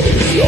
Hallelujah.